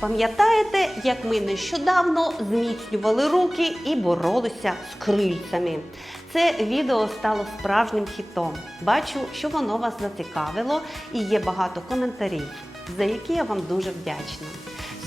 Пам'ятаєте, як ми нещодавно зміцнювали руки і боролися з крильцями? Це відео стало справжнім хітом. Бачу, що воно вас зацікавило і є багато коментарів, за які я вам дуже вдячна.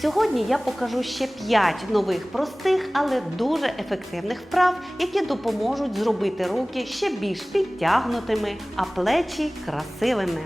Сьогодні я покажу ще 5 нових простих, але дуже ефективних вправ, які допоможуть зробити руки ще більш підтягнутими, а плечі красивими.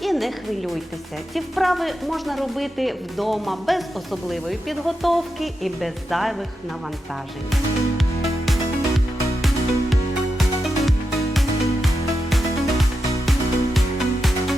І не хвилюйтеся, ці вправи можна робити вдома без особливої підготовки і без зайвих навантажень.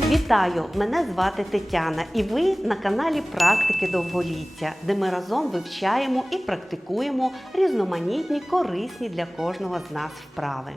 Вітаю! Мене звати Тетяна, і ви на каналі Практики довголіття, де ми разом вивчаємо і практикуємо різноманітні корисні для кожного з нас вправи.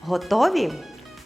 Готові?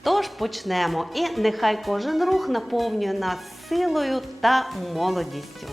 Тож почнемо, і нехай кожен рух наповнює нас силою та молодістю.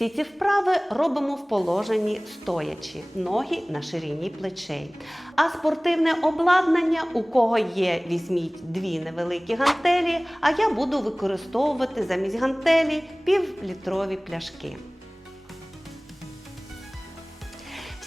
Всі ці вправи робимо в положенні стоячи, ноги на ширині плечей. А спортивне обладнання, у кого є, візьміть дві невеликі гантелі, а я буду використовувати замість гантелі півлітрові пляшки.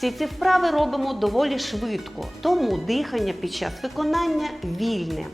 Всі ці вправи робимо доволі швидко, тому дихання під час виконання вільне.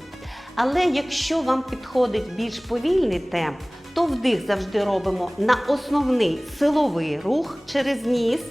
Але якщо вам підходить більш повільний темп, то вдих завжди робимо на основний силовий рух через ніс,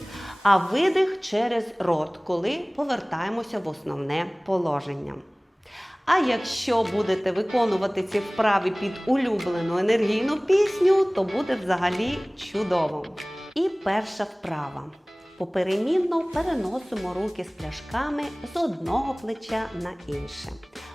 а видих через рот, коли повертаємося в основне положення. А якщо будете виконувати ці вправи під улюблену енергійну пісню, то буде взагалі чудово. І перша вправа. Поперемінно переносимо руки з пляшками з одного плеча на інше.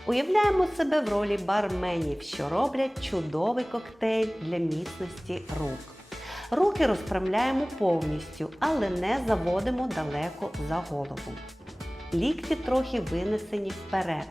Уявляємо себе в ролі барменів, що роблять чудовий коктейль для міцності рук. Руки розправляємо повністю, але не заводимо далеко за голову. Лікті трохи винесені вперед.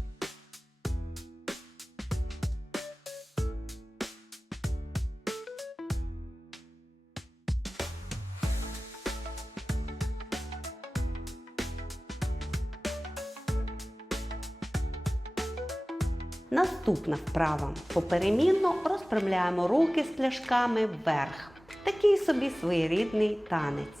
Наступна вправа. Поперемінно розправляємо руки з пляшками вверх. Такий собі своєрідний танець.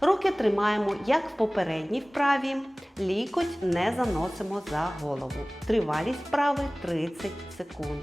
Руки тримаємо як в попередній вправі, лікоть не заносимо за голову. Тривалість вправи 30 секунд.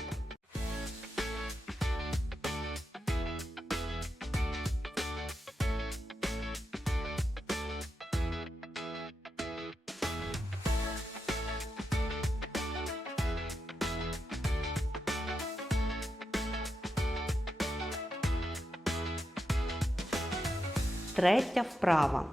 Третя вправа.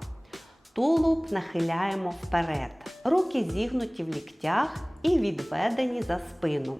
Тулуб нахиляємо вперед. Руки зігнуті в ліктях і відведені за спину.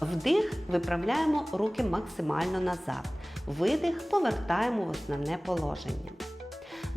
Вдих виправляємо руки максимально назад. Видих повертаємо в основне положення.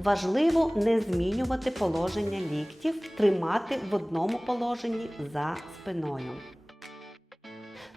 Важливо не змінювати положення ліктів, тримати в одному положенні за спиною.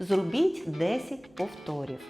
Зробіть 10 повторів.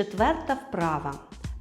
Четверта вправа.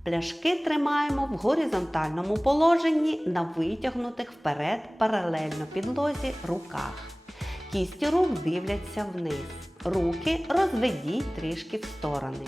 Пляшки тримаємо в горизонтальному положенні на витягнутих вперед паралельно підлозі руках. Кісті рук дивляться вниз. Руки розведіть трішки в сторони.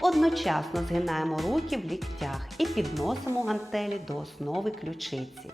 Одночасно згинаємо руки в ліктях і підносимо гантелі до основи ключиці.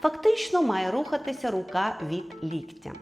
Фактично має рухатися рука від ліктя.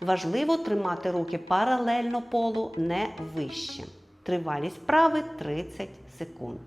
Важливо тримати руки паралельно полу, не вище. Тривалість вправи 30 секунд.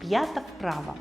П'ята вправа.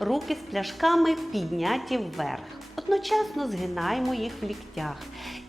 Руки з пляшками підняті вверх. Одночасно згинаємо їх в ліктях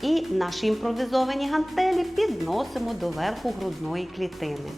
і наші імпровізовані гантелі підносимо до верху грудної клітини.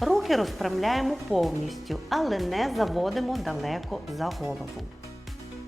Руки розправляємо повністю, але не заводимо далеко за голову.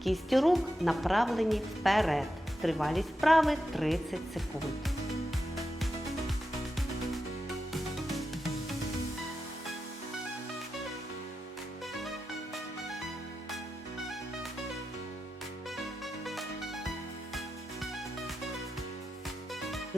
Кісті рук направлені вперед. Тривалість вправи 30 секунд.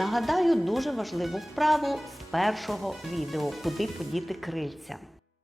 Нагадаю дуже важливу вправу з першого відео, куди подіти крильця.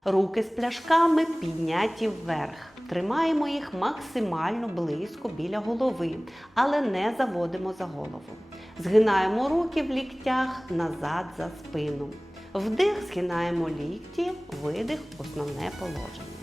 Руки з пляшками підняті вверх. Тримаємо їх максимально близько біля голови, але не заводимо за голову. Згинаємо руки в ліктях назад за спину. Вдих згинаємо лікті, видих основне положення.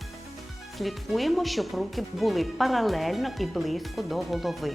Слідкуємо, щоб руки були паралельно і близько до голови.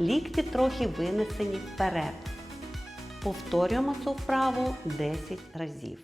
Лікті трохи винесені вперед. Повторюємо цю вправу 10 разів.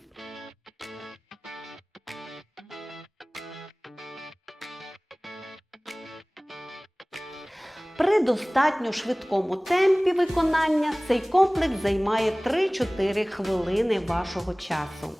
При достатньо швидкому темпі виконання цей комплекс займає 3-4 хвилини вашого часу.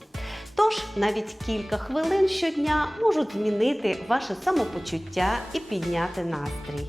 Тож навіть кілька хвилин щодня можуть змінити ваше самопочуття і підняти настрій.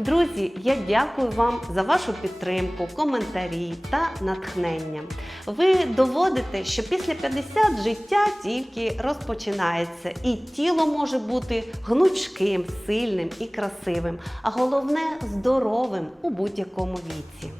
Друзі, я дякую вам за вашу підтримку, коментарі та натхнення. Ви доводите, що після 50 життя тільки розпочинається, і тіло може бути гнучким, сильним і красивим, а головне здоровим у будь-якому віці.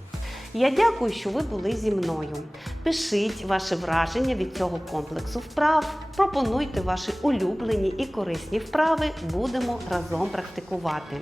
Я дякую, що ви були зі мною. Пишіть ваші враження від цього комплексу вправ, пропонуйте ваші улюблені і корисні вправи, будемо разом практикувати.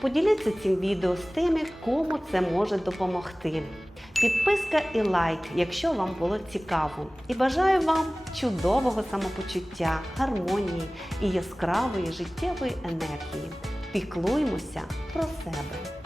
Поділіться цим відео з тими, кому це може допомогти. Підписка і лайк, якщо вам було цікаво. І бажаю вам чудового самопочуття, гармонії і яскравої життєвої енергії. Піклуймося про себе.